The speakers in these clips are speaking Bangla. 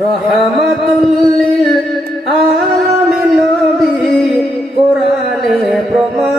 রহমতুল্লিল আলামিন নবী কোরআনে প্রমাণ।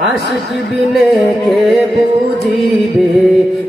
আশিক বিনে কে বুঝিবে?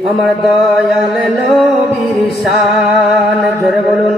আমার দয়াল নবীর শান। জোরে বলুন।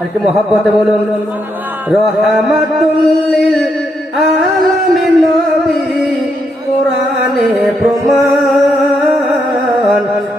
আর কি মহব্বতে বলুন। রহমতুল্লিল আলামিন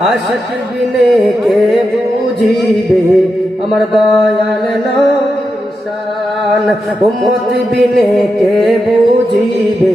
আশিক বিনে কে বুঝিবে? আমার দয়াল শান উম্মত বিনে কে বুঝিবে?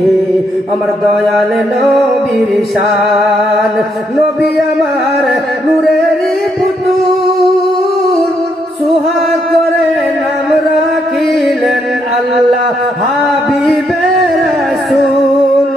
আমার দয়াল নবীর শান, নবী আমার নূরের পুতুল। সুহা করে নাম রাখিলেন আল্লাহ হাবিবে রাসূল।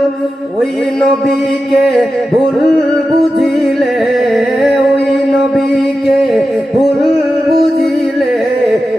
ওই নবীকে ভুল বুঝিলে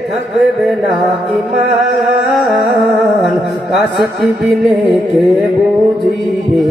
থাকবে না ইমান কাশি বিনে কে বুঝিবে?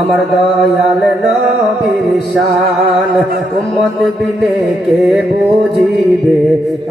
আমার দয়াল নবীর শান। উম্মত বিনে কে বুঝিবে?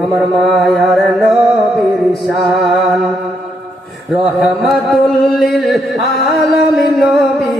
আমার মায়ার নবীর শান। রহমতুল্লিল আলামিন নবী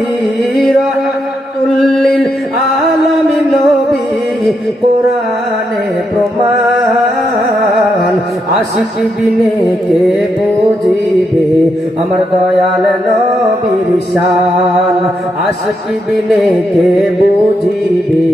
রহমতুল্লিল আলামিন নবী, কোরআনে প্রমাণ আশিক বিনে কে বুঝিবে? আমার দয়াল নবীর শান আশিক বিনে কে বুঝিবে?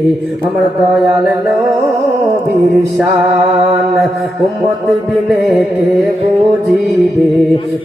আমার দয়াল নবীর শান উম্মত বিনে কে বুঝিবে?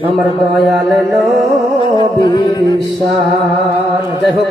আমার দয়াল নবীর শান। যাই হোক,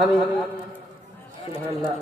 আমি সুবহানাল্লাহ।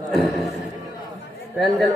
প্যান্ডেল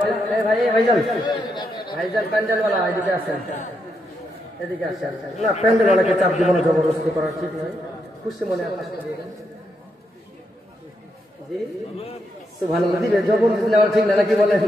ভাই ভাইজান ভাইজান প্যান্ডেল वाला এদিকে আসেন এদিকে আসেন না প্যান্ডেল ওয়ালাকে চাপ দিব না জবরদস্তি করা ঠিক নয় খুশি মনে আকাশ করে দেন। জি সুবহানাল্লাহ দিবে জবরদস্তি নেওয়া ঠিক না নাকি বলেন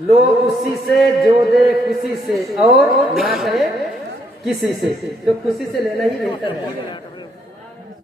लोग उसी से जो दे खुशी से और ना कहे किसी से तो खुशी से लेना ही बेहतर है